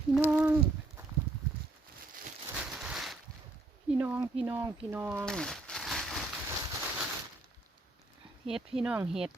พี่น้อง พี่น้อง พี่น้อง พี่น้องเฮ็ด พี่น้องเฮ็ด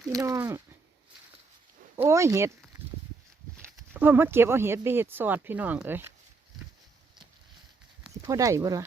พี่น้อง โอ้ย เห็ดว่ามาเก็บเอาเห็ดไปเห็ดสอดพี่น้องเอ้ย สิพ่อได้บ่ล่ะ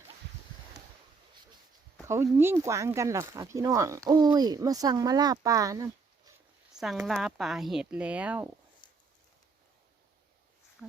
เขายิ่งกวางกันหรอคะพี่น้อง โอ้ย มาสั่งมาล่าปลานะ สั่งลาป่าเห็ดแล้ว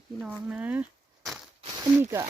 พี่น้องนะ อันนี้ก็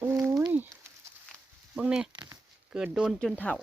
โอ้ยบังเนี่ยเกิดโดนจนเถ่า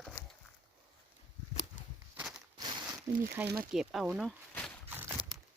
ไม่มีใครมาเก็บเอาเนาะ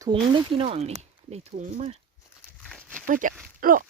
ถุงเลยพี่น้องนี่ ได้ถุงมา มาจากโลก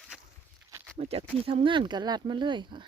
มาจากที่ทำงานกับลัดมาเลยค่ะ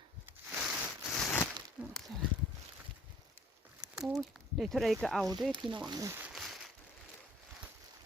เอาซะโอ้ย ได้เท่าไรก็เอาด้วยพี่น้องเลย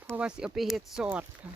เพราะว่าสิเอาไปเฮ็ดซอสค่ะ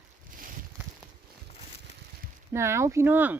หนาวพี่น้อง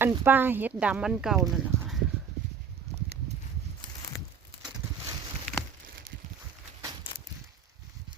อันป้าเฮ็ดดำอันเก่านั่นแหละค่ะ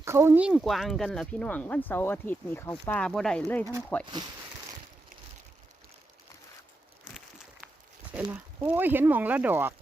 เขายิ่งกวางกันล่ะพี่น้องวันเสาร์อาทิตย์นี่เขาป่าบ่ได้เลยทั้งข่อยเห็นละโอ้ยเห็นหมองละดอก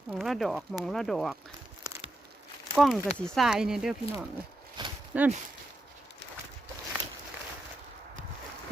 หม องละดอกมองละดอก กล้องกับสีทรายเนี่ยเด้อพี่น้องนั่น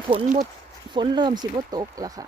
ฝนบดฝนเริ่มสิบตกแล้วค่ะ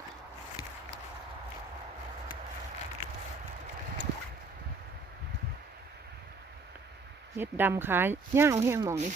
เฮ็ดดำขายย่าวแห้งหมองนี่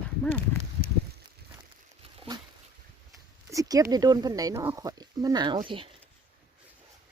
มามาโอ้ยสิ เก็บได้โดนพันไหนเนาะข่อยมันหนาวเทอ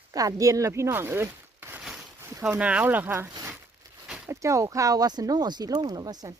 ากาศเย็นแล้วพี่น้องเอ้ยเขาหนาวแล้วค่ะพระเจ้าข่าววัสโนสิลงแล้ววัสัน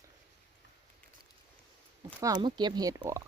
ฝ้าวมาเก็บเห็ดออก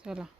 ใช่ละ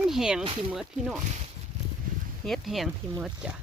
มันแหงที่เมือดพี่น้องเฮ็ดแหงที่เมือดจ้ะ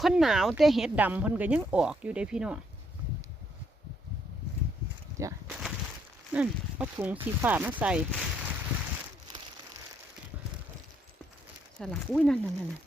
คนหนาวแต่เฮ็ดดำเพิ่นก็ยังออกอยู่เด้พี่น้องจ้ะนั่นเอาถุงสีฟ้ามาใส่สลับอุ้ยนั่นนั่นนั่นนั่น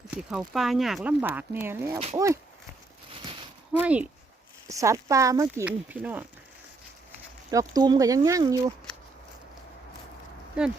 ก็ สิเขาปลายากลำบากแน่แล้ว โอ้ยห้อยสัตว์ปลามากินพี่น้องดอกตูมก็ยังยั่งอยู่นั่น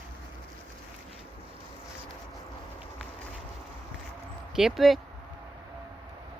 เก็บไป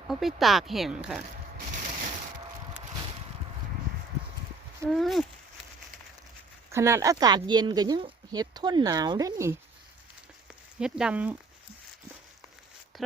เอาไปตากแห้งค่ะขนาดอากาศเย็นก็ยังเห็ดทนหนาวได้นี่ เห็ดดำ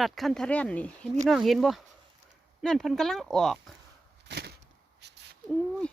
รัดคันทะเรนนี่ เห็นพี่น้องเห็นบ่นั่นพันกำลังออกอุ้ย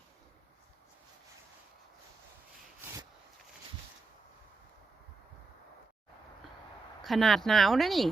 ขนาดหนาวนะนี่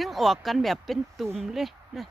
ยังออกกันแบบเป็นตุ่มเลยนะ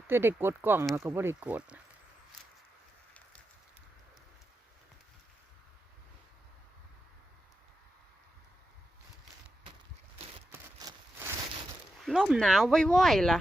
าจะได้กดกล่องแล้วก็บ่ได้กดร่มหนาวว้อยๆล่ะ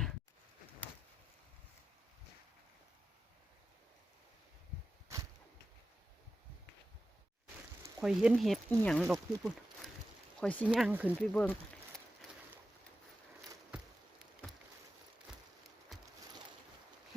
ข่อยเห็นเห็ดอีหยังดอกพี่พุ่นข่อยสิย่างขึ้นไปเบิ่ง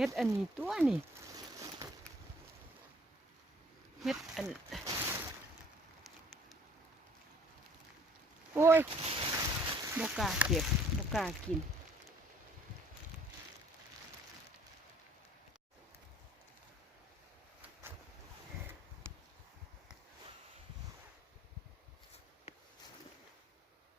เห็ดอันนี้ตัวนี่เฮ็ดอัน โอ้ยบกล้าเก็บบกากิน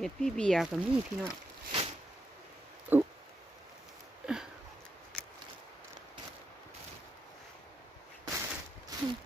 เห็ดพี่เบียร์กับนี่พี่น้อง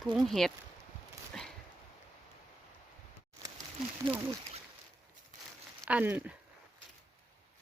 ถุงเห็ดพี่น้องอัน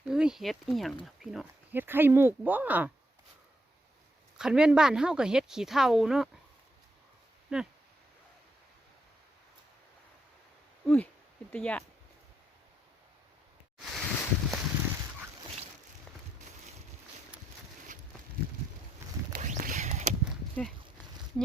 เอ้ยเห็ดอีหยังพี่น้องเห็ดไข่มุกบ่ขันเว้นบ้านเฮากับเห็ดขี้เทาเนาะนั่นอุ้ยเป็นตะยะ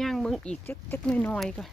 ย่างเมืองอีกจักจักน้อยๆก่อน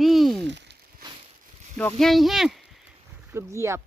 นี่ ดอกใหญ่แห้งเกือบเหยียบ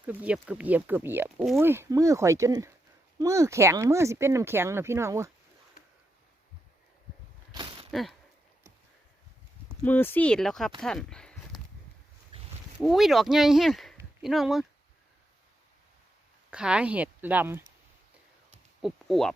เกือบเหยียบเกือบเหยียบเกือบเหยียบอุ้ยมือข่อยจน มือแข็ง มือสิเป็นน้ำแข็งนะพี่น้องวะอะมือซีดแล้วครับท่าน อุ้ยดอกใหญ่แห้งพี่น้องวะขาเห็ดดำ อุบอวบ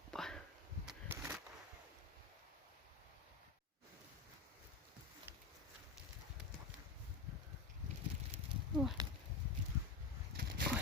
โอ้ย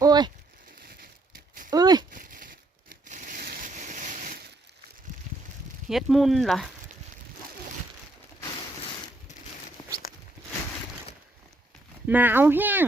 โอ้ยเอ้ยเฮ็ดมุนเหรอหนาวแห้ง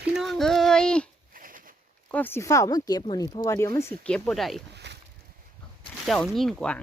พี่น้องเอ้ย ก็สิเฝ้ามาเก็บมือนี่เพราะว่าเดี๋ยวมันสิเก็บบ่ได้เจ้ายิ่งกว่าง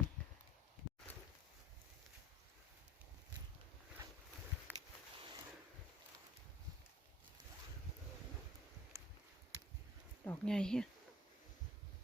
ดอกใหญ่เฮีย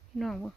พี่น้องวะ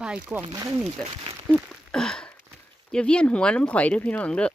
ปลายกล่องมาทั้งนี้ก็อึ๊บอย่าเวียนหัวน้ำข่อยเด้อพี่น้องเด้อ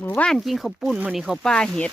มือว่านกินเขาวปุ่นมือนี้เขาวปลาเห็ด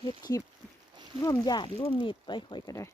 เฮ็ดคลิปร่วมญาติร่วมมีดไปข่อยก็ได้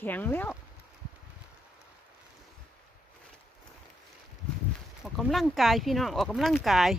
แข็งแล้ว ออ กกำลังกายพี่น้องออกกำลังกาย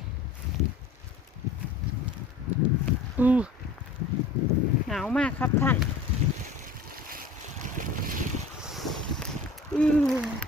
อือหนาวมากครับท่านอือย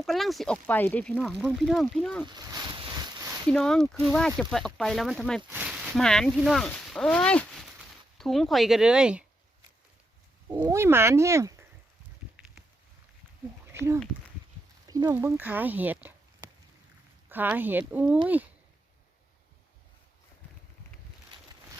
เอากำลังสิออกไปเด้พี่น้องเบิ่งพี่น้องพี่น้อง พี่น้องคือว่าจะไปออกไปแล้วมันทำไมหมานพี่น้อง เอ้ยถุงข่อยกันเลยอุ้ยหมานแห้งพี่น้อง พี่น้องเบิ้งขาเห็ด ขาเห็ดอุ้ย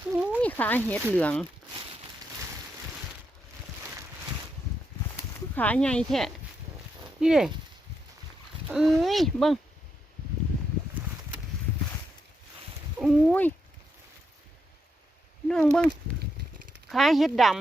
อุ้ยขาเห็ดเหลือง ขาใหญ่แท้นี่เด้ เอ้ยเบิ้งอุ้ยน้องเบิ้งขายเห็ดดำ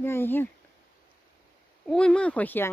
ใหญ่แฮงอุ้ยมือข่อยแข็ง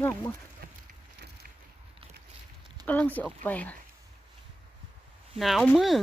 น้องเบิ้งกำลังสิออกไป หนาวมือ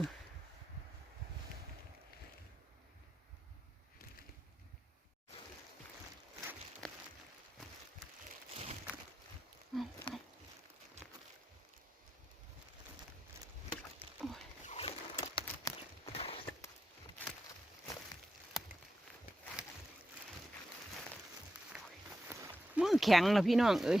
แข็งนะพี่น้องเอ้ย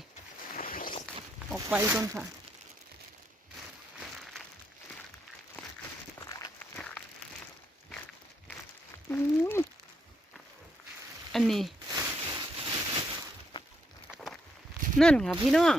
ออกไปก่อนค่ะอันนี้ นั่นค่ะพี่น้อง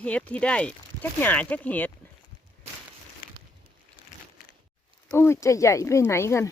เห็ดที่ได้ จักหยาจักเห็ด โอ้ย จะใหญ่ไปไหนกัน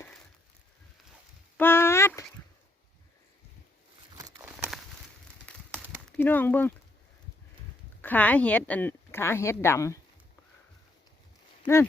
พี่น้องเบิ้งขาเห็ดอันขาเห็ดดำนั่น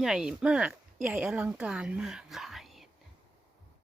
ใหญ่มาก ใหญ่อลังการมากค่ะ